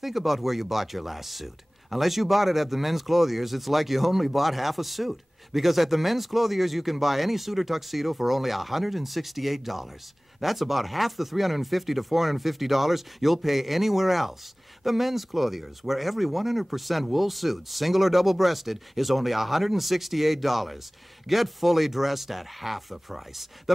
Think about where you bought your last suit. Unless you bought it at the men's clothiers, it's like you only bought half a suit. Because at the men's clothiers, you can buy any suit or tuxedo for only $168. That's about half the $350 to $450 you'll pay anywhere else. The men's clothiers, where every 100% wool suit, single or double breasted, is only $168. Get fully dressed at half the price. The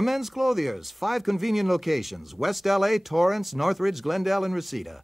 men's clothiers, five convenient locations West LA, Torrance, Northridge, Glendale, and Reseda.